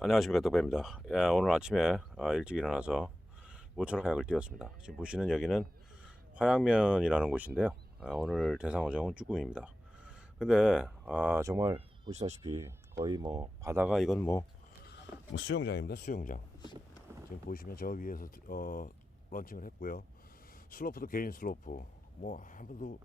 안녕하십니까 떡배입니다. 예, 오늘 아침에 아, 일찍 일어나서 모처럼 카약을 뛰었습니다. 지금 보시는 여기는 화양면이라는 곳인데요. 아, 오늘 대상어장은 쭈꾸미입니다. 근데 아, 정말 보시다시피 거의 뭐 바다가 이건 뭐, 뭐 수영장입니다. 수영장. 지금 보시면 저 위에서 어, 런칭을 했고요. 슬로프도 개인 슬로프. 뭐한 번도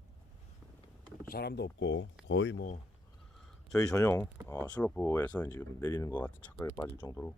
사람도 없고 거의 뭐 저희 전용 어, 슬로프에서 지금 내리는 것 같은 착각에 빠질 정도로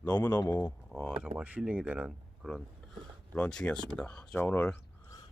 너무너무 어, 정말 힐링이 되는 그런 런칭이었습니다. 자 오늘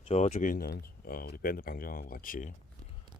저쪽에 있는 어, 우리 밴드 방장하고 같이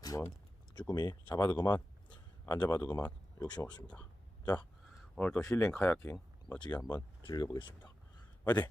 한번 쭈꾸미 잡아도 그만 안 잡아도 그만 욕심 없습니다. 자 오늘 또 힐링 카야킹 멋지게 한번 즐겨보겠습니다. 화이팅!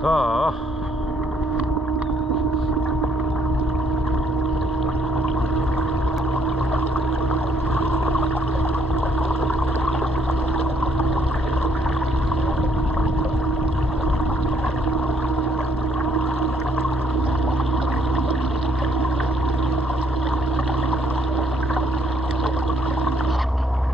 자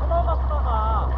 하나가 쓰다가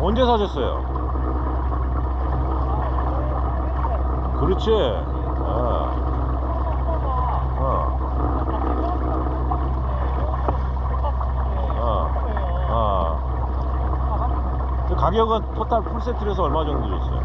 언제 사셨어요? 그렇지. 어, 어, 어, 어. 그 가격은 토탈 풀 세트로서 얼마 정도 있어요?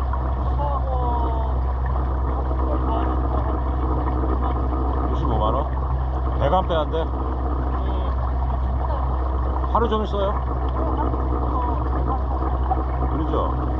65만 원? 배관 빼는데 하루 종일 써요? 그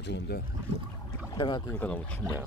좋은데 해가 뜨니까 너무 춥네요.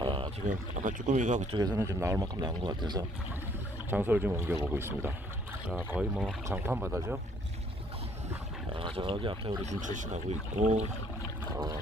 아, 지금 아까 쭈꾸미가 그쪽에서는 좀 나올 만큼 나온 것 같아서 장소를 좀 옮겨보고 있습니다. 자, 거의 뭐 장판 바다죠. 아, 저기 앞에 우리 준철 씨 가고 있고, 어,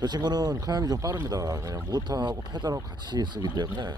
저 친구는 카약이 좀 빠릅니다. 그냥 모터하고 페달하고 같이 쓰기 때문에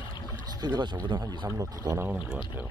스피드가 저보다 한 2, 3노트 더 나오는 것 같아요.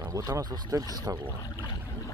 아, 모터나서 스탬프 타고.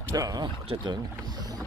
자, 어쨌든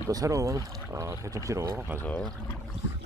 또 새로운 어, 개척지로 가서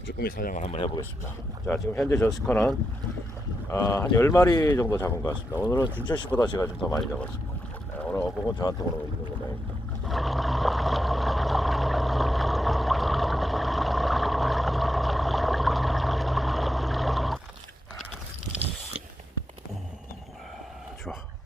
쭈꾸미 사냥을 한번 해보겠습니다. 자, 지금 현재 저 스커는 아, 한 10마리 정도 잡은 것 같습니다. 오늘은 준철 씨보다 제가 좀 더 많이 잡았습니다. 네, 오늘 어복은 저한테 오늘 있는 거네요.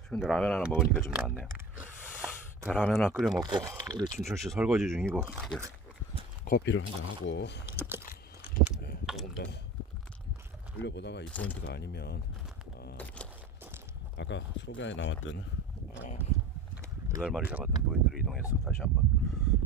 근데 라면 하나 먹으니까 좀 낫네요. 자, 라면 하나 끓여 먹고 우리 준철 씨 설거지 중이고 커피를 한 잔 하고 네, 조금 더 돌려보다가 이 포인트가 아니면 어, 아까 소개에 나왔던 어, 8마리 잡았던 포인트로 이동해서 다시 한번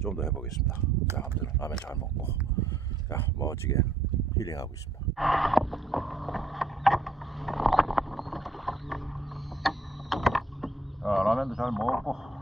좀 더 해보겠습니다. 자, 아무튼 라면 잘 먹고 자, 멋지게 힐링하고 있습니다. 자, 라면도 잘 먹고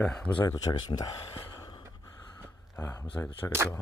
예, 무사히 도착했습니다. 아, 무사히 도착해서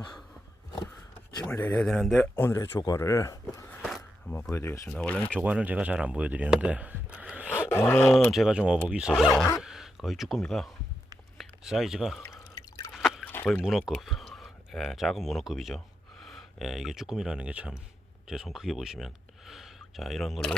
짐을 내려야 되는데 오늘의 조과를 한번 보여드리겠습니다. 원래는 조과는 제가 잘 안 보여드리는데 오늘은 제가 좀 어복이 있어서 거의 쭈꾸미가 사이즈가 거의 문어급, 예, 작은 문어급이죠. 예, 이게 쭈꾸미라는 게 참 제 손 크게 보시면 자 이런 걸로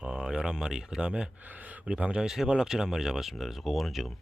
어, 11마리 그 다음에 우리 방장이 세발낙지 한 마리 잡았습니다. 그래서 그거는 지금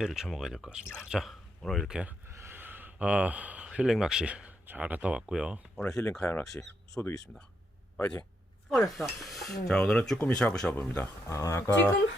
회를 쳐먹어야 될 것 같습니다. 자 오늘 이렇게 아, 힐링 낚시 잘 갔다 왔고요. 오늘 힐링 카약 낚시 소득 있습니다. 파이팅! 버렸어. 자 오늘은 쭈꾸미 샤브샤브입니다. 아, 아까 지금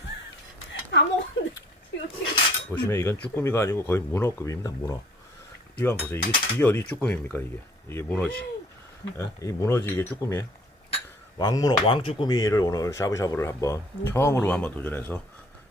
다 먹었는데 지금 지금 보시면 이건 쭈꾸미가 아니고 거의 문어급입니다. 문어. 이거 보세요. 이게 이게 어디 쭈꾸미입니까 이게? 이게 문어지. 예? 이 문어지 이게 쭈꾸미예요. 왕문어 왕쭈꾸미를 오늘 샤브샤브를 한번 처음으로 한번 도전해서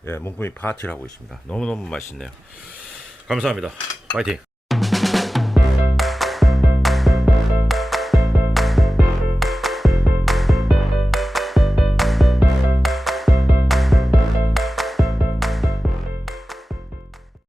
예, 몽꾸미 파티를 하고 있습니다. 너무너무 맛있네요. 감사합니다. 파이팅!